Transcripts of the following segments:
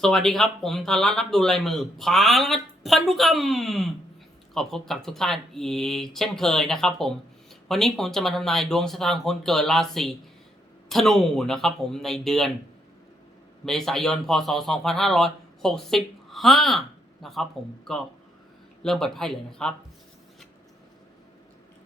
สวัสดีครับ ผมธารัตน์รับดูลายมือพารัตพันธุกรรม ขอพบกับทุกท่านอีกเช่นเคยนะครับผม วันนี้ผมจะมาทำนายดวงชะตาคนเกิดราศีธนูนะครับผมในเดือน เมษายนพศ 2565 นะครับผมก็เริ่มเปิดไพ่เลยนะครับ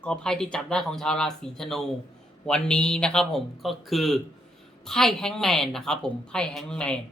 ก็ไพ่ที่จับได้ของชาวราศีธนู วันนี้นะครับผมก็คือไพ่แฮงแมนนะครับผมไพ่แฮงแมน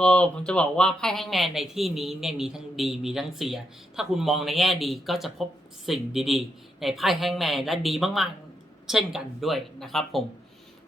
ก็ผมจะบอกว่าไพ่แฮงแมนในที่นี้เนี่ยมีทั้งดีมีทั้งเสีย ถ้าคุณมองในแง่ดีก็จะพบสิ่งดีๆ ในไพ่แฮงแมนและดีมากๆ เช่นกันด้วยนะครับผม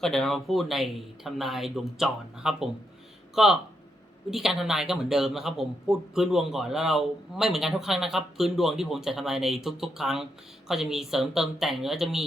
ก็เดี๋ยวเรามาพูดในทำนายดวงจรนะครับผม ก็วิธีการทำนายก็เหมือนเดิมนะครับ ผมพูดพื้นดวงก่อนแล้วเราไม่เหมือนกันทุกครั้งนะครับ พื้นดวงที่ผมจะทำนายในทุก ๆ ครั้ง ก็จะมีเสริมเติมแต่งแล้วจะมี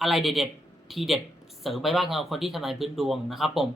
อะไรเด็ดๆทีเด็ดเสริมไปบ้างสำหรับคนที่ทำนายพื้นดวงนะครับ ผม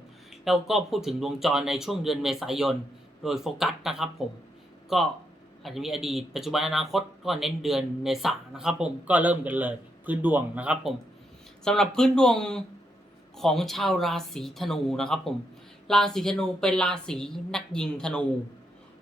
แล้วก็พูดถึงดวงจรในช่วงเดือนเมษายน โดยโฟกัสนะครับผมก็อาจจะมีอดีตปัจจุบันอนาคตก็เน้นเดือนเมษายนนะครับผมก็เริ่มกันเลย พื้นดวงนะครับผมสำหรับพื้นดวงของชาวราศีธนูนะครับผมราศีธนูเป็นราศีนักยิงธนู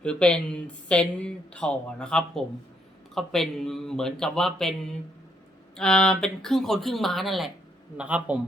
หรือเป็นเซนทอร์นะครับผมก็เป็นเหมือนกับว่าเป็นอ่าเป็นครึ่งคนครึ่งม้านั่นแหละนะครับผม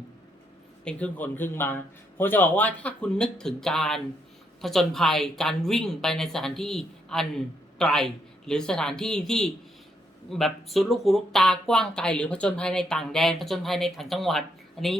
เป็นครึ่งคนครึ่งม้า ผมจะบอกว่าถ้าคุณนึกถึงการผจญภัยการวิ่งไปในสถานที่อันไกล หรือสถานที่ที่แบบสุดลูกหูลูกตากว้างไกล หรือผจญภัยในต่างแดนผจญภัยในต่างจังหวัด อันนี้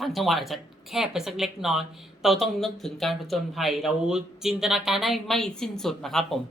ต่างจังหวัดอาจจะแคบไปสักเล็กน้อย เราต้องนึกถึงการผจญภัย เราจินตนาการได้ไม่สิ้นสุดนะครับผม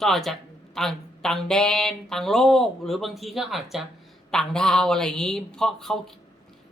ก็อาจจะต่างต่างแดน ต่างโลก หรือบางทีก็อาจจะต่างดาวอะไรอย่างนี้ เพราะเขา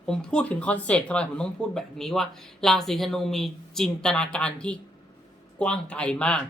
ผมพูดถึงคอนเซ็ปต์ทำไมผมต้องพูดแบบนี้ว่าราศีธนูมีจินตนาการที่กว้างไกลมาก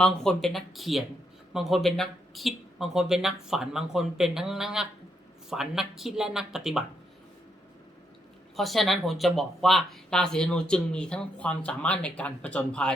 บางคนเป็นนักเขียน บางคนเป็นนักคิด บางคนเป็นนักฝัน บางคนเป็นทั้งนักฝันนักคิดและนักปฏิบัติ เพราะฉะนั้นผมจะบอกว่าราศีธนูจึงมีทั้งความสามารถในการผจญภัย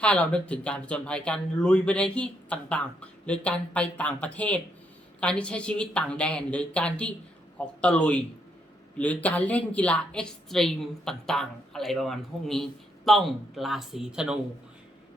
ถ้าเรานึกถึงการผจญภัยการลุยไปในที่ต่างๆ หรือการไปต่างประเทศ การที่ใช้ชีวิตต่างแดน หรือการที่ออกตะลุย หรือการเล่นกีฬาเอ็กซ์ตรีมต่างๆ อะไรประมาณพวกนี้ต้องราศีธนู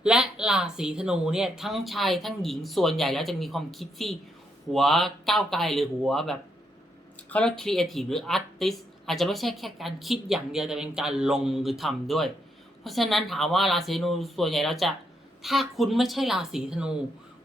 และราศีธนูเนี่ยทั้งชายทั้งหญิงส่วนใหญ่แล้วจะมีความคิดที่หัวก้าวไกลหรือหัวแบบเขาเรียกครีเอทีฟหรืออาร์ติสอาจจะไม่ใช่แค่การคิดอย่างเดียวแต่เป็นการลงมือทำด้วย เพราะฉะนั้นถามว่าราศีธนูส่วนใหญ่เราจะถ้าคุณไม่ใช่ราศีธนู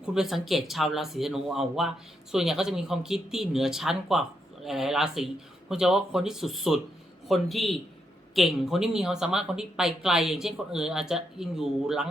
คุณไปสังเกตชาวราศีธนูเอาว่า ส่วนใหญ่ก็จะมีความคิดที่เหนือชั้นกว่าหลายๆราศี ผมจะว่าคนที่สุดๆ คนที่เก่ง คนที่มีความสามารถ คนที่ไปไกล อย่างเช่นคนอื่นอาจจะยังอยู่หลัง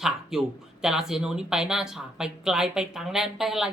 ฉากอยู่ แต่ราศีธนูนี่ไปหน้าฉากไปไกลไปต่างแดนไปอะไร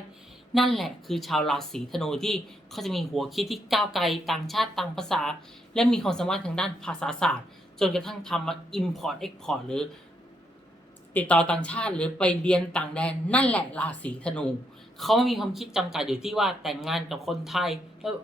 นั่นแหละคือชาวราศีธนูที่เขาจะมีหัวคิดที่ก้าวไกลต่างชาติต่างภาษา และมีความสามารถทางด้านภาษาศาสตร์ จนกระทั่งทำมา import export หรือ ติดต่อต่างชาติหรือไปเรียนต่างแดน นั่นแหละราศีธนูเขาไม่มีความคิดจำกัดอยู่ที่ว่าแต่งงานกับคนไทยแล้ว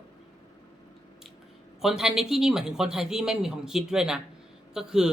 คนไทยในที่นี้หมายถึงคนไทยที่ไม่มีความคิดด้วยนะ ก็คือ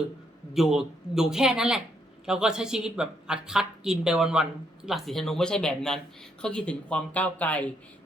อยู่อยู่แค่นั้นแหละ เราก็ใช้ชีวิตแบบอัดคัดกินไปวันๆราศีธนูไม่ใช่แบบนั้น เขาคิดถึงความก้าวไกล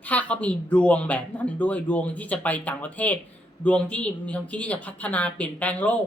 ถ้าเขามีดวงแบบนั้นด้วยดวงที่จะไปต่างประเทศ ดวงที่มีความคิดที่จะพัฒนาเปลี่ยนแปลงโลก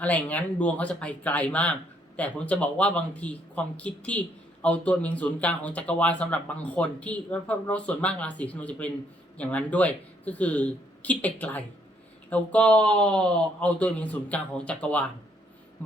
อะไรอย่างนั้นดวงเขาจะไปไกลมาก แต่ผมจะบอกว่าบางทีความคิดที่เอาตัวเป็นศูนย์กลางของจักรวาลสำหรับบางคนที่เราเราส่วนมากราศีธนูจะเป็นอย่างนั้นด้วย ก็คือ คิดไปไกล แล้วก็เอาตัวเป็นศูนย์กลางของจักรวาล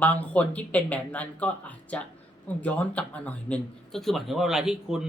บางคนที่เป็นแบบนั้นก็อาจจะต้องย้อนกลับมาหน่อยหนึ่งก็คือหมายถึงว่าเวลาที่คุณ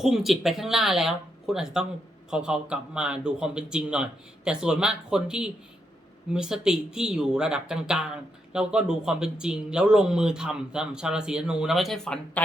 พุ่งจิตไปข้างหน้าแล้ว คุณอาจจะต้องเผาๆกลับมาดูความเป็นจริงหน่อย แต่ส่วนมากคนที่มีสติที่อยู่ระดับกลางๆ แล้วก็ดูความเป็นจริง แล้วลงมือทำสำหรับชาวราศีธนูนะไม่ใช่ฝันไกล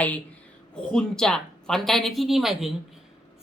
คุณจะฝันไกลในที่นี้หมายถึง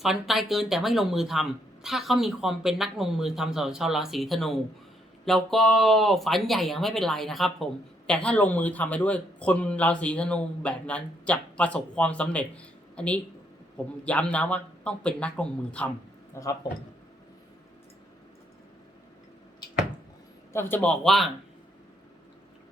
ฝันไกลเกินแต่ไม่ลงมือทำ ถ้าเขามีความเป็นนักลงมือทำสำหรับชาวราศีธนู แล้วก็ฝันใหญ่ยังไม่เป็นไรนะครับ ผม แต่ถ้าลงมือทำไปด้วยคนราศีธนูแบบนั้นจะประสบความสำเร็จ อันนี้ผมย้ำนะว่า ต้องเป็นนักลงมือทำนะครับผมก็จะบอกว่า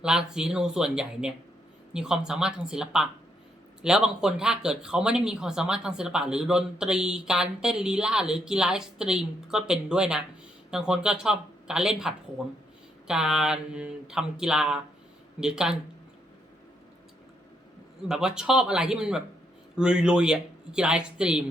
ราศีธนูส่วนใหญ่เนี่ย มีความสามารถทางศิลปะ แล้วบางคนถ้าเกิดเขาไม่ได้มีความสามารถทางศิลปะ หรือดนตรีการเต้นลีลาหรือกีฬาเอ็กซ์ตรีมก็เป็นด้วยนะ บางคนก็ชอบการเล่นผัดโผนการทำกีฬา หรือการ แบบว่าชอบอะไรที่มันแบบลุยๆอะกีฬาเอ็กซ์ตรีม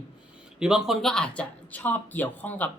หรือบางคนก็อาจจะชอบเกี่ยวข้องกับ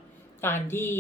การที่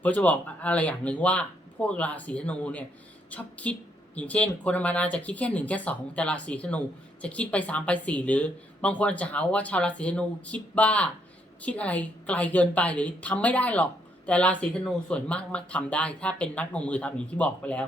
ผมจะบอกอะไรอย่างหนึ่งว่าพวกราศีธนูเนี่ย ชอบคิด อย่างเช่น คนธรรมดาจะคิดแค่หนึ่งแค่สองแต่ราศีธนูจะคิดไปสามไปสี่หรือบางคนอาจจะหาว่าชาวราศีธนูคิดบ้า คิดอะไรไกลเกินไปหรือทำไม่ได้หรอก แต่ราศีธนูส่วนมากมักทำได้ ถ้าเป็นนักลงมือทำอย่างที่บอกไปแล้ว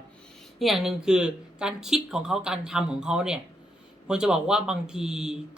อีกอย่างหนึ่งคือการคิดของเขาการทำของเขาเนี่ยผมจะบอกว่าบางที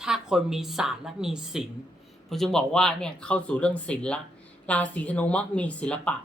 ถ้าคนมีศาสตร์และมีศิลป์ผมจึงบอกว่าเนี่ยเข้าสู่เรื่องศิลป์ละราศีธนูมักมีศิลปะ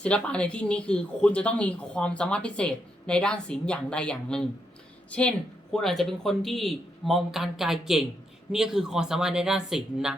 ศิลปะในที่นี้คือคุณจะต้องมีความสามารถพิเศษในด้านศิลป์อย่างใดอย่างหนึ่ง เช่น คุณอาจจะเป็นคนที่มองการกายเก่ง นี่ก็คือความสามารถในด้านศิลป์นะ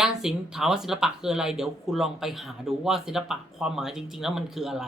ด้านศิลป์ถามว่าศิลปะคืออะไร เดี๋ยวคุณลองไปหาดูว่าศิลปะความหมายจริง ๆ แล้วมันคืออะไร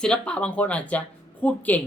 ศิลปะบางคนอาจจะพูดเก่ง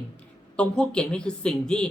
ตรงพูดเก่งนี่คือสิ่งที่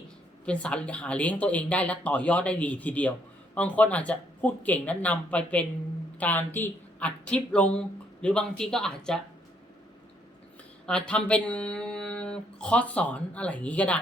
เป็นสารหาเลี้ยงตัวเองได้และต่อยอดได้ดีทีเดียว บางคนอาจจะพูดเก่งนั้นนำไปเป็นการที่อัดคลิปลง หรือบางทีก็อาจจะ อาจทำเป็นคอร์สสอนอะไรอย่างนี้ก็ได้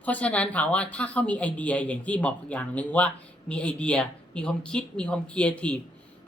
เพราะฉะนั้นถามว่าถ้าเขามีไอเดียอย่างที่บอกอย่างหนึ่งว่ามีไอเดีย มีความคิด มีความครีเอทีฟ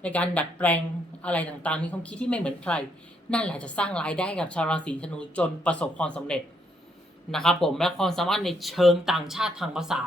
ในการดัดแปลงอะไรต่างๆ มีความคิดที่ไม่เหมือนใคร นั่นแหละจะสร้างรายได้กับชาวราศีธนูจนประสบความสำเร็จนะครับผมและความสามารถในเชิงต่างชาติทางภาษา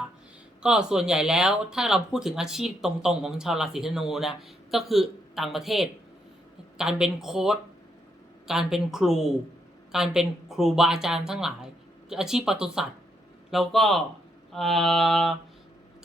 ก็ส่วนใหญ่แล้วถ้าเราพูดถึงอาชีพตรงๆ ของชาวราศีธนูนะก็คือต่างประเทศ การเป็นโค้ชการเป็นครู การเป็นครูบาอาจารย์ทั้งหลาย อาชีพปศุสัตว์ แล้วก็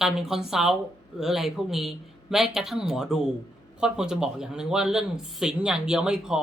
การเป็นคอนซัลท์หรืออะไรพวกนี้ แม้กระทั่งหมอดูพราะผมจะบอกอย่างหนึ่งว่าเรื่องศิลป์อย่างเดียวไม่พอ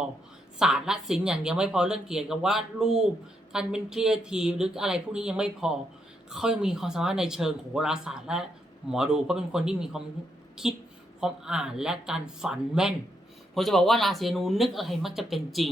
ศาสตร์และศิลป์อย่างเดียวไม่พอเรื่องเกี่ยวกับวาดรูปการเป็นครีเอทีฟหรืออะไรพวกนี้ยังไม่พอเขายังมีความสามารถในเชิงโหราศาสตร์และหมอดูเพราะเป็นคนที่มีความคิดความอ่านและการฝันแม่น ผมจะบอกว่าราศีนูนึกอะไรมักจะเป็นจริง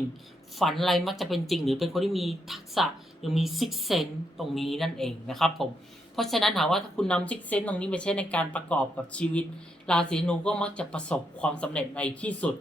ฝันอะไรมักจะเป็นจริง หรือเป็นคนที่มีทักษะหรือมีซิกเซนตรงนี้นั่นเองนะครับผมเพราะฉะนั้นถามว่าถ้าคุณนำซิกเซนตรงนี้ไปใช้ในการประกอบกับชีวิต ราศีธนูก็มักจะประสบความสำเร็จในที่สุด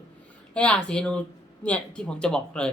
และราศีธนูเนี่ยที่ผมจะบอกเลย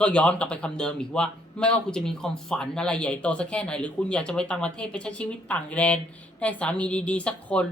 ก็ย้อนกลับไปคำเดิมอีกว่า ไม่ว่าคุณจะมีความฝันอะไรใหญ่โตสักแค่ไหน หรือคุณอยากจะไปต่างประเทศไปใช้ชีวิตต่างแดนได้สามีดีๆ สักคน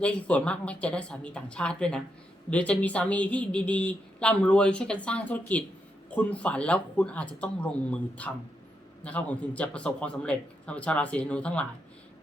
ได้ส่วนมากมักจะได้สามีต่างชาติด้วยนะหรือจะมีสามีที่ดีๆร่ำรวยช่วยกันสร้างธุรกิจ คุณฝันแล้วคุณอาจจะต้องลงมือทำนะครับผมถึงจะประสบความสำเร็จสำหรับชาวราศีธนูทั้งหลาย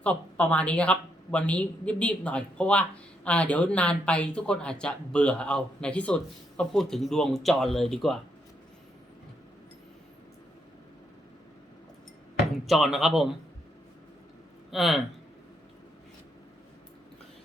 ก็ประมาณนี้นะครับ วันนี้รีบๆหน่อย เพราะว่าอ่าเดี๋ยวนานไปทุกคนอาจจะเบื่อเอาในที่สุดก็พูดถึงดวงจรเลยดีกว่าดวงจรนะครับผมอ่า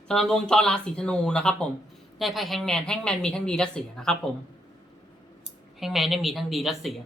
สำหรับดวงจรราศีธนูนะครับผมได้ไพ่แฮงแมนแฮงแมนมีทั้งดีและเสียนะครับผม แฮงแมนเนี่ยมีทั้งดีและเสีย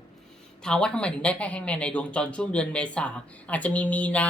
ถามว่าทำไมถึงได้ไพ่แฮงแมนในดวงจรช่วงเดือนเมษาอาจจะมีมีนา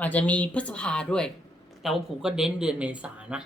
อาจจะมีพฤษภาด้วย แต่ว่าผมก็เด้นเดือนเมษานะ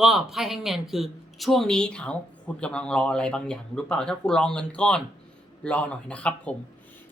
ก็ไพ่แฮงแมนคือช่วงนี้ถามว่าคุณกำลังรออะไรบางอย่างหรือเปล่าถ้าคุณรอเงินก้อนรอหน่อยนะครับ ผม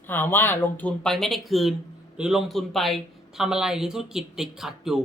ถามว่าลงทุนไปไม่ได้คืน หรือลงทุนไปทำอะไรหรือธุรกิจติดขัดอยู่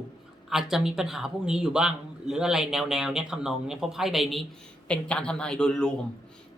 อาจจะมีปัญหาพวกนี้อยู่บ้าง หรืออะไรแนวแนวๆเนี้ยทำนองเนี้ยเพราะไพ่ใบนี้ เป็นการทำนายโดยรวม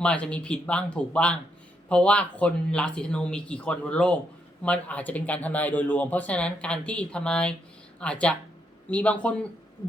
มันจะมีผิดบ้างถูกบ้าง เพราะว่าคนราศีธนูมีกี่คนบนโลก มันอาจจะเป็นการทำนายโดยรวม เพราะฉะนั้นการที่ทำนายอาจจะมีบางคน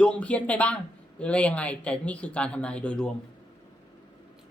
ดวงเพี้ยนไปบ้างหรืออะไรยังไง แต่นี่คือการทำนายโดยรวม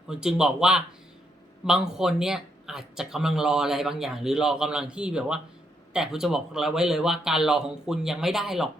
ผมจึงบอกว่าบางคนเนี่ยอาจจะกำลังรออะไรบางอย่าง หรือรอกำลังที่แบบว่า แต่ผมจะบอกเราไว้เลยว่าการรอของคุณยังไม่ได้หรอก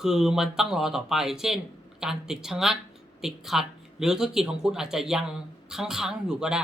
คือมันต้องรอต่อไป เช่น การติดชะงักติดขัด หรือธุรกิจของคุณอาจจะยังค้างๆอยู่ก็ได้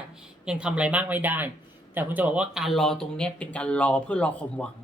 ยังทำอะไรมากไม่ได้ แต่ผมจะบอกว่าการรอตรงนี้เป็นการรอเพื่อรอความหวัง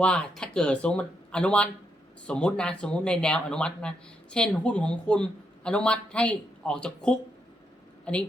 ว่าถ้าเกิดสมมติอนุมัติสมมตินะ สมมติในแนวอนุมัตินะ เช่นหุ้นของคุณอนุมัติให้ออกจากคุก อันนี้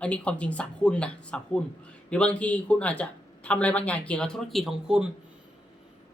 อันนี้ความจริงสับหุ้นนะสับหุ้น หรือบางทีคุณอาจจะทำอะไรบางอย่างเกี่ยวกับธุรกิจของคุณ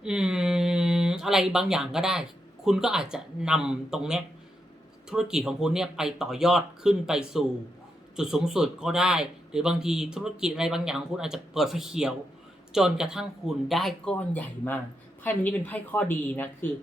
อืม อะไรบางอย่างก็ได้ คุณก็อาจจะนำตรงเนี้ย ธุรกิจของคุณเนี่ยไปต่อยอดขึ้นไปสู่จุดสูงสุดก็ได้ หรือบางทีธุรกิจอะไรบางอย่างของคุณอาจจะเปิดไฟเขียว จนกระทั่งคุณได้ก้อนใหญ่มากไพ่นี้เป็นไพ่ข้อดีนะคือ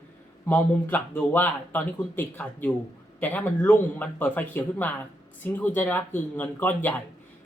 มองมุมกลับดูว่าตอนที่คุณติดขัดอยู่ แต่ถ้ามันรุ่งมันเปิดไฟเขียวขึ้นมา สิ่งที่คุณจะได้รับคือเงินก้อนใหญ่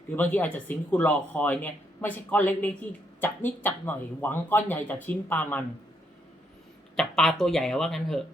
หรือบางทีอาจจะสิ่งที่คุณรอคอยเนี่ยไม่ใช่ก้อนเล็กๆที่จับนิดจับหน่อยหวังก้อนใหญ่จับชิ้นปลามันจับปลาตัวใหญ่เอาว่างั้นเถอะ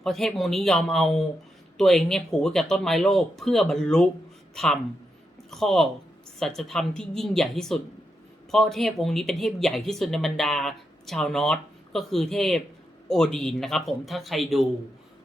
เพราะเทพองค์นี้ยอมเอาตัวเองเนี่ยผูกไว้กับต้นไม้โลกเพื่อบรรลุธรรมข้อสัจธรรมที่ยิ่งใหญ่ที่สุด เพราะเทพองค์นี้เป็นเทพใหญ่ที่สุดในบรรดาชาวนอร์ทก็คือเทพโอดีนนะครับผมถ้าใครดู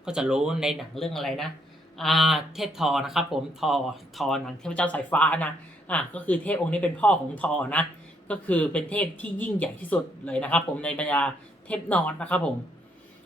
ก็จะรู้ในหนังเรื่องอะไรนะอ่าเทพทอนะครับผมทอทอหนังเทพเจ้าสายฟ้านะอ่าก็คือเทพองค์นี้เป็นพ่อของทอนะก็คือเป็นเทพที่ยิ่งใหญ่ที่สุดเลยนะครับ ผมในบรรดาเทพนอร์ทนะครับผม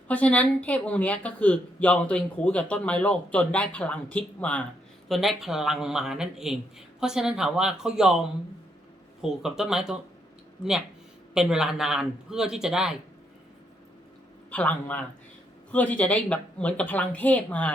เพราะฉะนั้นเทพองค์นี้ก็คือยอมตัวเองผูกกับต้นไม้โลกจนได้พลังทิพย์มา จนได้พลังมานั่นเอง เพราะฉะนั้นถามว่าเขายอมผูกกับต้นไม้ตัวเนี่ยเป็นเวลานานเพื่อที่จะได้พลังมา เพื่อที่จะได้แบบเหมือนกับพลังเทพมา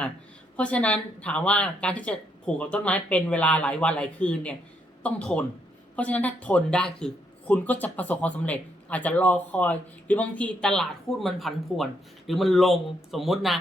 เพราะฉะนั้นถามว่าการที่จะผูกกับต้นไม้เป็นเวลาหลายวันหลายคืนเนี่ยต้องทน เพราะฉะนั้นถ้าทนได้คือ คุณก็จะประสบความสำเร็จ อาจจะรอคอย หรือบางทีตลาดหุ้นมันผันผวน หรือมันลงสมมุตินะ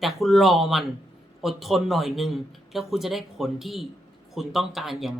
แต่คุณรอมันอดทนหน่อยหนึ่งแล้วคุณจะได้ผลที่คุณต้องการอย่าง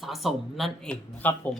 สะสมนั่นเองนะครับผม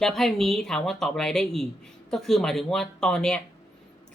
แล้วไพ่นี้ถามว่าตอบอะไรได้อีก ก็คือหมายถึงว่าตอนเนี้ย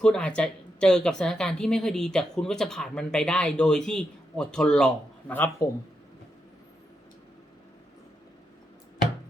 คุณอาจจะเจอกับสถานการณ์ที่ไม่ค่อยดี แต่คุณก็จะผ่านมันไปได้โดยที่อดทนรอนะครับผม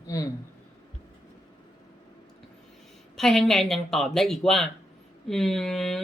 อืม ไพ่แฮงแมนยังตอบได้อีกว่า อื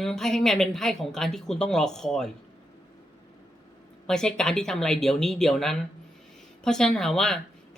มไพ่แฮงแมนเป็นไพ่ของการที่คุณต้องรอคอย ไม่ใช่การที่ทำอะไรเดี๋ยวนี้เดี๋ยวนั้น เพราะฉะนั้นถามว่า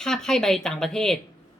ถ้าไพ่ใบต่างประเทศ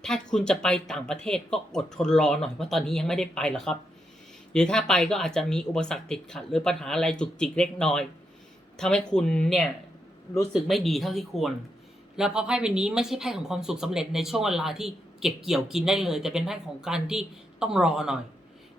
ถ้าคุณจะไปต่างประเทศก็อดทนรอหน่อยเพราะตอนนี้ยังไม่ได้ไปหรอกครับ หรือถ้าไปก็อาจจะมีอุปสรรคติดขัด หรือปัญหาอะไรจุกจิกเล็กน้อยทำให้คุณเนี่ยรู้สึกไม่ดีเท่าที่ควร แล้วเพราะไพ่ใบนี้ไม่ใช่ไพ่ของความสุขสำเร็จในช่วงเวลาที่ เก็บเกี่ยวกินได้เลย แต่เป็นไพ่ของการที่ต้องรอหน่อย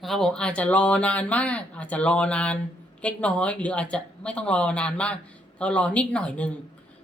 นะครับผมอาจจะรอนานมาก อาจจะรอนานเล็กน้อย หรืออาจจะไม่ต้องรอนานมากเรารอนิดหน่อยนึง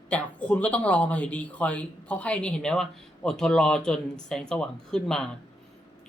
แต่คุณก็ต้องรอมาอยู่ดีคอย เพราะไพ่นี้เห็นไหมว่า อดทนรอจนแสงสว่างขึ้นมา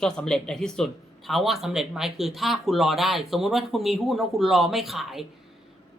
ก็สำเร็จในที่สุดถามว่าสำเร็จไหมคือ ถ้าคุณรอได้ สมมุติว่าคุณมีหุ้นแล้วคุณรอไม่ขาย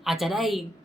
อาจจะได้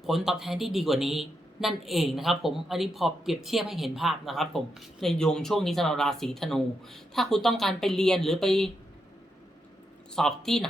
ผลตอบแทนที่ดีกว่านี้ นั่นเองนะครับผมอันนี้พอเปรียบเทียบให้เห็นภาพนะครับผมในยงช่วงนี้สำหรับราศีธนู ถ้าคุณต้องการไปเรียนหรือไปสอบที่ไหน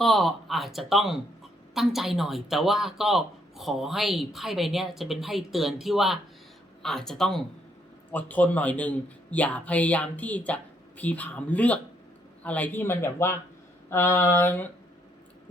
ก็อาจจะต้องตั้งใจหน่อย แต่ว่าก็ขอให้ไพ่ใบนี้จะเป็นไพ่เตือนที่ว่าอาจจะต้องอดทนหน่อยหนึ่งอย่าพยายามที่จะพีผามเลือกอะไรที่มันแบบว่า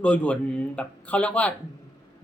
โดยด่วนแบบเขาเรียกว่า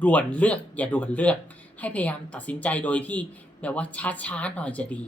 ด่วนเลือก อย่าด่วนเลือก ให้พยายามตัดสินใจโดยที่แบบว่าช้าๆหน่อยจะดี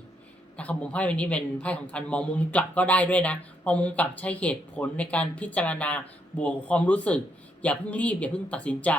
นะครับผมไพ่ใบนี้เป็นไพ่ของการมองมุมกลับก็ได้ด้วยนะมองมุมกลับใช้เหตุผลในการพิจารณาบวกความรู้สึก อย่าเพิ่งรีบอย่าเพิ่งตัดสินใจ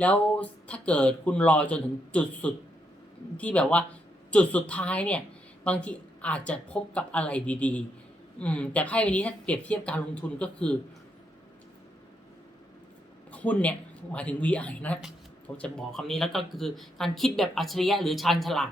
แล้วถ้าเกิดคุณรอจนถึงจุดสุดที่แบบว่าจุดสุดท้ายเนี่ยบางทีอาจจะพบกับอะไรดีๆ อืม แต่ไพ่ใบนี้ถ้าเปรียบเทียบการลงทุนก็คือหุ้นเนี่ยหมายถึง VI นะ ผมจะบอกคำนี้แล้วก็คือการคิดแบบอัจฉริยะหรือชาญฉลาด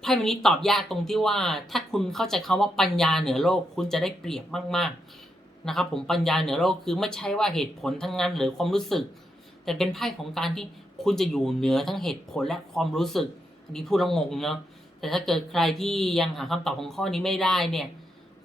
ไพ่ใบนี้ตอบยากตรงที่ว่า ถ้าคุณเข้าใจคำว่าปัญญาเหนือโลกคุณจะได้เปรียบมาก ๆนะครับ ผมปัญญาเหนือโลกคือไม่ใช่ว่าเหตุผลทั้งนั้นหรือความรู้สึก แต่เป็นไพ่ของการที่คุณจะอยู่เหนือทั้งเหตุผลและความรู้สึก อันนี้พูดแล้วงงเนาะแต่ถ้าเกิดใครที่ยังหาคำตอบของข้อนี้ไม่ได้เนี่ย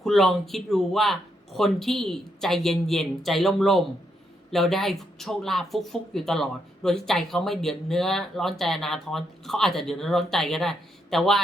คุณลองคิดดูว่าคนที่ใจเย็นๆใจล่มๆ แล้วได้โชคลาภฟุกๆอยู่ตลอด โดยที่ใจเขาไม่เดือดเนื้อร้อนใจนาทอนเขาอาจจะเดือดร้อนใจก็ได้ แต่ว่า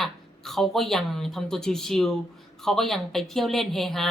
เขาก็ยังทำตัวชิวๆเขาก็ยังไปเที่ยวเล่นเฮฮา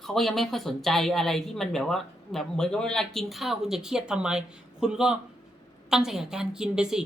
เขาก็ยังไม่ค่อยสนใจอะไรที่มันแบบว่า แบบเหมือนกับเวลากินข้าวคุณจะเครียดทำไม คุณก็ตั้งใจกับการกินไปสิ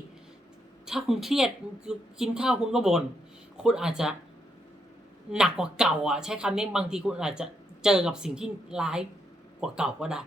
ถ้าคุณเครียดกินข้าวคุณก็บน่นคุณอาจจะหนักกว่าเก่าอะ ใช้คำนี้บางทีคุณอาจจะเจอกับสิ่งที่ร้ายกว่าเก่าก็ได้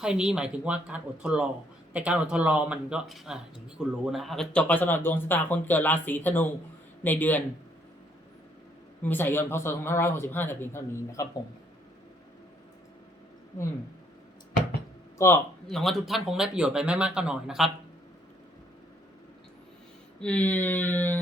ไพ่นี้หมายถึงว่าการอดทนรอ แต่การอดทนรอมันก็อ่าอย่างที่คุณรู้นะก็จบไปสำหรับดวงชะตาคนเกิดราศีธนูในเดือนมีสายนพศ2565แต่เพียงเท่านี้นะครับผม อืม ก็หวังว่าทุกท่านคงได้ประโยชน์ไปไม่มากก็น้อยนะครับ อืม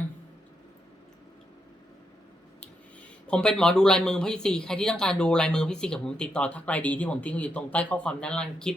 ผมเป็นหมอดูลายมือพี่ซีใครที่ต้องการดูลายมือพี่ซีกับผมติดต่อทักไลน์ดีที่ผมทิ้งไว้อยู่ตรงใต้ข้อความด้านล่างคลิป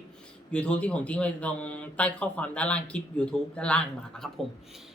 YouTube ที่ผมทิ้งไว้ตรงใต้ข้อความด้านล่างคลิป YouTube ด้านล่างมานะครับผม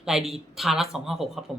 ลายดีทารัสสองห้าหกครับผม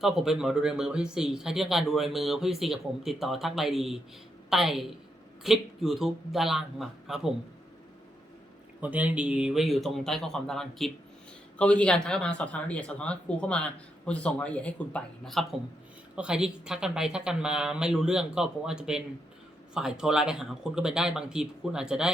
ก็ผมเป็นหมอดูลายมือพี่ซีใครที่ต้องการดูลายมือพี่ซีกับผมติดต่อทักไลน์ดีใต้คลิป YouTube ด้านล่างมาครับผมผมจะได้ดีไว้อยู่ตรงใต้ข้อความด้านล่างคลิป ก็วิธีการทักมาสอบถามรายละเอียดสอบถามครูเข้ามาผมจะส่งรายละเอียดให้คุณไปนะครับผม ก็ใครที่ทักกันไปทักกันมาไม่รู้เรื่องก็ผมอาจจะเป็นฝ่ายโทรไลน์ไปหาคุณก็เป็นได้บางทีคุณอาจจะได้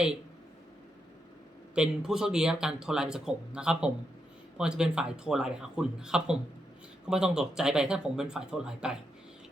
เป็นผู้โชคดีรับการโทรไลน์ไปจากผมนะครับ ผมเพราะจะเป็นฝ่ายโทรไลน์ไปหาคุณนะครับ ผม ก็ไม่ต้องตกใจไปถ้าผมเป็นฝ่ายโทรไลน์ไป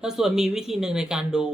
แล้วส่วนมีวิธีหนึ่งในการดู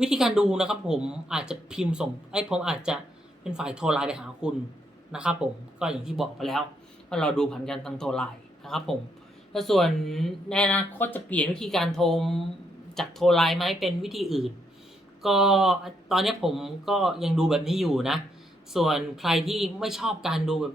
วิธีการดูนะครับ ผมอาจจะพิมพ์ส่งไอ้ผมอาจจะเป็นฝ่ายโทรไลน์ไปหาคุณนะครับ ผมก็อย่างที่บอกไปแล้วว่าเราดูผ่านการทางโทรไลน์นะครับ ผม แล้วส่วนในอนาคตจะเปลี่ยนวิธีการโทรจากโทรไลน์ไหมเป็นวิธีอื่น ก็ตอนนี้ผมก็ยังดูแบบนี้อยู่นะ ส่วนใครที่ไม่ชอบการดูแบบ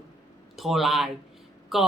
โทรไลน์ก็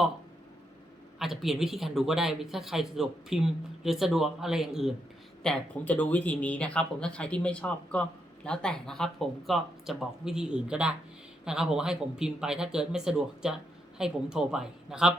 อาจจะเปลี่ยนวิธีการดูก็ได้ถ้าใครสะดวกพิมพ์ หรือสะดวกอะไรอย่างอื่น แต่ผมจะดูวิธีนี้นะครับ ผมถ้าใครที่ไม่ชอบก็แล้วแต่นะครับ ผมก็จะบอกวิธีอื่นก็ได้นะครับ ผมให้ผมพิมพ์ไปถ้าเกิดไม่สะดวกจะให้ผมโทรไปนะครับ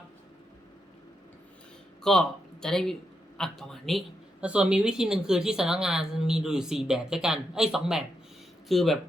ก็จะได้อะประมาณนี้แล้วส่วนมีวิธีหนึ่งคือที่สำนักงานมีดูอยู่สี่แบบด้วยกันไอ้ยสองแบบ คือแบบ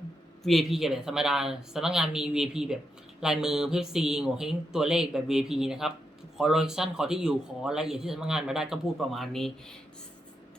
VIP กับแบบธรรมดาสำนักงานมี VIP แบบลายมือเพื่อซีโง่เฮงตัวเลขแบบ VIP นะครับขอโลเคชั่นขอที่อยู่ขอรายละเอียดที่สำนักงานมาได้ก็พูดประมาณนี้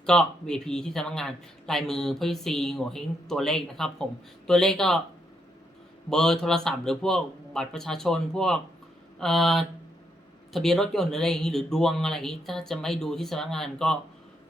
ก็ VIP ที่สำนักงานลายมือเพื่อซีโง่เฮงตัวเลขนะครับผมตัวเลขก็เบอร์โทรศัพท์ หรือพวกบัตรประชาชนพวกเอ่อ ทะเบียนรถยนต์หรืออะไรอย่างนี้หรือดวงอะไรอย่างนี้ถ้าจะไม่ดูที่สำนักงานก็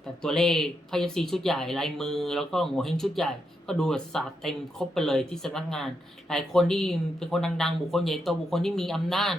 แบบตัวเลขพยซีชุดใหญ่ลายมือ แล้วก็หัวเฮงชุดใหญ่ ก็ดูแบบศาสตร์เต็มครบไปเลยที่สำนักงาน หลายคนที่เป็นคนดังๆ บุคคลใหญ่โตบุคคลที่มีอำนาจ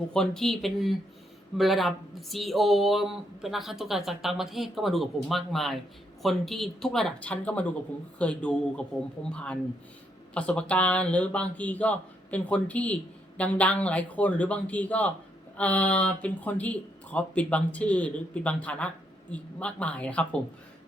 บุคคลที่เป็นระดับ CEO เป็นนักธุรกิจจากต่างประเทศก็มาดูกับผมมากมาย คนที่ทุกระดับชั้นก็มาดูกับผมเคยดูกับผมผมผ่านประสบการณ์ หรือบางทีก็เป็นคนที่ดัง ๆ หลายคนหรือบางทีก็ เอ่อเป็นคนที่ขอปิดบังชื่อ หรือปิดบังฐานะอีกมากมายนะครับผม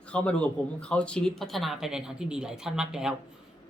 เขามาดูกับผมเขาชีวิตพัฒนาไปในทางที่ดีหลายท่านมากแล้ว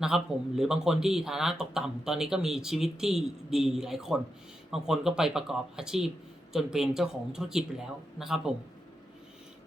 นะครับผมหรือบางคนที่ฐานะตกต่ำตอนนี้ก็มีชีวิตที่ดีหลายคน บางคนก็ไปประกอบอาชีพจนเป็นเจ้าของธุรกิจไปแล้วนะครับผม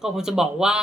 ก็ผมจะบอกว่า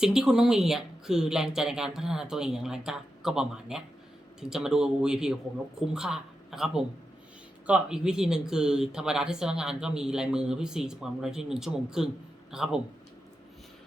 สิ่งที่คุณต้องมีอะคือแรงใจในการพัฒนาตัวเองอย่างแรงกล้าก็ประมาณเนี้ย ถึงจะมาดู VP กับผมแล้วคุ้มค่านะครับผม ก็อีกวิธีหนึ่งคือธรรมดาที่สำนักงานก็มีลายมือพี่ซีจะความรายที่หนึ่งชั่วโมงครึ่งนะครับผม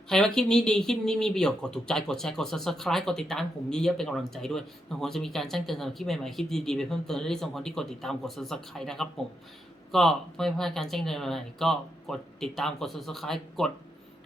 ใครว่าคลิปนี้ดีคลิปนี้มีประโยชน์กดถูกใจกดแชร์กด subscribe กดติดตามผมเยอะๆเป็นกำลังใจด้วยทางผมจะมีการแจ้งเตือนสำหรับคลิปใหม่ๆคลิปดีๆไปเพิ่มเติมและที่สำคัญที่กดติดตามกด subscribe นะครับผมก็ไม่พลาดการแจ้งเตือนใหม่ๆก็กดติดตามกด subscribe กด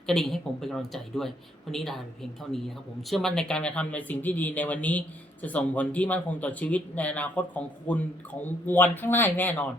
กระดิ่งให้ผมเป็นกำลังใจด้วย วันนี้ลาไปเพียงเท่านี้นะครับผมเชื่อมั่นในการกระทำในสิ่งที่ดีในวันนี้ จะส่งผลที่มั่นคงต่อชีวิตในอนาคตของคุณของวันข้างหน้าแน่นอน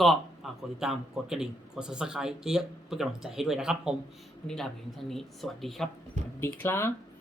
ก็ฝากกดติดตามกดกระดิ่งกด subscribe เยอะๆเป็นกำลังใจให้ด้วยนะครับ ผมวันนี้ลาไปเพียงเท่านี้ สวัสดีครับสวัสดีครับ